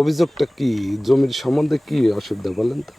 অভিযোগটা কি? জমির সম্বন্ধে কি অসুবিধা বলেন তো?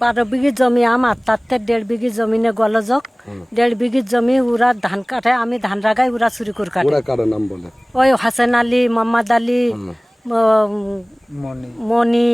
বারো বিঘি জমি আমার তাতে দেড় বিঘি জমিনে গলজক। দেড় বিঘি জমি ওরা ধান কাটে আমি ধান রাগাই ওরা চুরি করে কাটে। ওরা কারও নাম বলে? ওই হাসান আলী মোহাম্মদ আলী উম, মনি।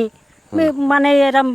মানে। এরম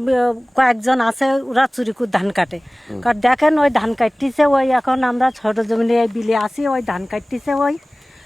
কয়েকজন আছে ওরা চুরি করে ধান কাটে। কারণ দেখেন ওই ধান কাটতেছে ওই এখন আমরা ছোট জমিনে এই বিলে আসি ওই ধান কাটতেছে ওই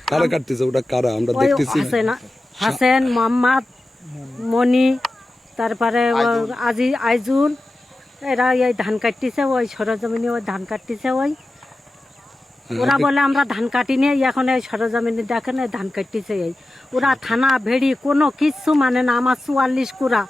কারা কাটতেছে? ওটা কারা? আমরা দেখতেছি হাসেন হাসেন মোহাম্মদ মনি তারপরে আজি আইজুল। এরা এই ধান কাটতেছে ওই সরজমিনে ওই ধান কাটতেছে ওই। ওরা বলে আমরা ধান কাটি কাটিনি এখন এই সরজমিনে দেখেন এই ধান কাটতেছে এই। ওরা থানা ভেড়ি কোনো কিচ্ছু মানে না আমার চুয়াল্লিশ কুড়া।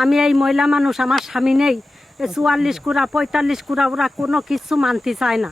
আমি এই মহিলা মানুষ আমার স্বামী নেই। এই চুয়াল্লিশ কুড়া পঁয়তাল্লিশ কুড়া ওরা কোনো কিচ্ছু মানতে চায় না।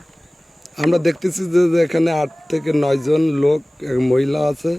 আমরা দেখতেছি যে এখানে আট থেকে নয় জন লোক মহিলা আছে।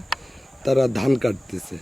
তারা ধান কাটতেছে।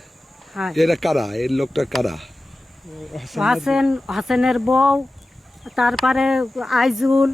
হ্যাঁ। এরা কারা? এই লোকটা কারা? হাসেন হাসেনের বউ তারপরে আইজুল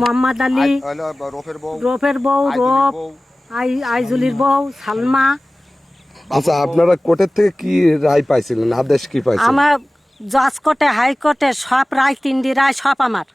মোহাম্মদ আলী রফের বউ রফের রফ আই আইজুলির বউ সালমা। আচ্ছা আপনারা কোর্টের থেকে কি রায় পাইছিলেন? আদেশ কি পাইছিলেন? আমার জজ কোর্টে হাইকোর্টে সব রায় তিনটি রায় সব আমার।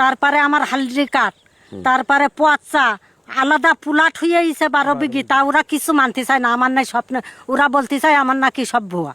তারপরে আমার হালডি কার্ড তারপরে পচা আলাদা পুলাট হয়ে গেছে বারো বিঘি। তা ওরা কিছু মানতে চায় না। আমার নাই স্বপ্ন। ওরা বলতে চায় আমার নাকি সব ভুয়া।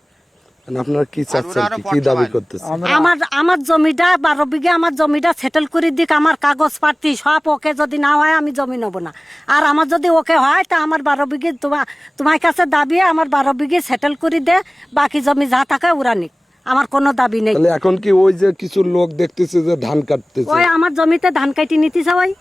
আপনারা কি চাচ্ছেন কি কি দাবি করতেছেন? আমার আমার জমিটা বারো বিঘে আমার জমিটা সেটেল করে দিক। আমার কাগজ পাতি সব ওকে যদি না হয় আমি জমি নেব না। আর আমার যদি ওকে হয় তা আমার বারো বিঘে তোমার তোমার কাছে দাবি আমার বারো বিঘে সেটেল করে দে। বাকি জমি যা থাকে ওরা নিক। আমার কোনো দাবি নেই। এখন কি ওই যে কিছু লোক দেখতেছে যে ধান কাটতেছে? ওই আমার জমিতে ধান কাটি নিতেছে ওই?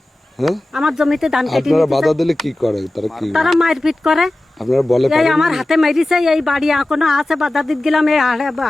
আমার জমিতে ধান কাটি আপনারা বাধা দিলে কি করে? তারা কি তারা মারপিট করে। আপনারা বলে এই আমার হাতে মেরিছে এই বাড়ি এখনও আছে বাধা দিত গেলাম এই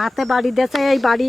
হাতে বাড়ি দেছে এই বাড়ি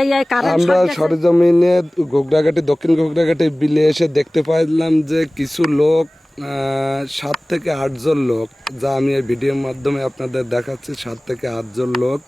এই এই কারেন্ট আমরা সরজমিনে ঘোগরাঘাটি দক্ষিণ ঘোগরাঘাটি বিলে এসে দেখতে পাইলাম যে কিছু লোক সাত থেকে আটজন লোক যা আমি এই ভিডিওর মাধ্যমে আপনাদের দেখাচ্ছি সাত থেকে আটজন লোক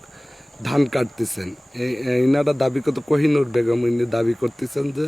ধান কাটতেছেন। এই এই ইনারা দাবি করতে কোহিনুর বেগম ইনি দাবি করতেছেন যে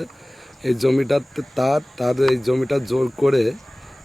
এই জমিটাতে তার তার এই জমিটা জোর করে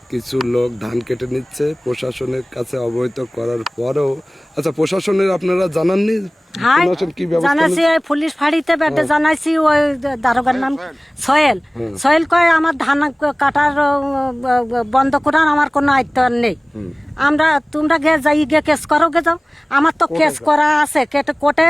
কিছু লোক ধান কেটে নিচ্ছে। প্রশাসনের কাছে অবহিত করার পরেও আচ্ছা প্রশাসনের আপনারা জানাননি ব্যবস্থা জানাইছি এই পুলিশ ফাঁড়িতে বেটে জানাইছি ওই দারোগার নাম সোহেল। সোহেল। কয় আমার ধান কাটার বন্ধ করার আমার কোনো আয়ত্ত নেই। আমরা তোমরা গে যাই গে কেস করো গে যাও। আমার তো কেস করা আছে। কেটে কোর্টে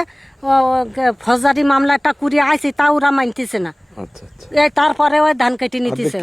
ফৌজদারি মামলাটা কুড়িয়ে আইছি তা ওরা মানতেছে না। আচ্ছা আচ্ছা। এই তারপরে ওই ধান কেটে নিতেছে?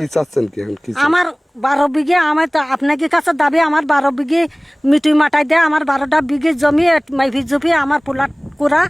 আমার বারো বিঘে আমার তো আপনাকে কাছে দাবি আমার বারো বিঘে মিটুই মাটাই দেয় আমার বারোটা বিঘে জমি মাইভি জুপি আমার পুলাট কুড়া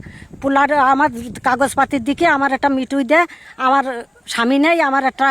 পুলার আমার কাগজপাতির দিকে আমার একটা মিটুই দে আমার স্বামী নেই আমার একটা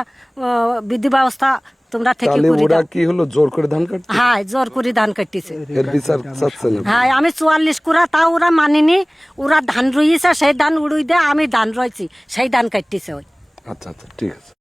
বিধি ব্যবস্থা তোমরা থেকে ওরা কি হলো জোর করে ধান কাটছে? হ্যাঁ জোর করে ধান কাটতেছে। এর বিচার চাচ্ছেন হ্যাঁ আমি চুয়াল্লিশ কুড়া তাও ওরা মানিনি। ওরা ধান রুইছে সেই ধান উড়ুই দে আমি ধান রয়েছি সেই ধান কাটতেছে ওই। আচ্ছা আচ্ছা ঠিক আছে।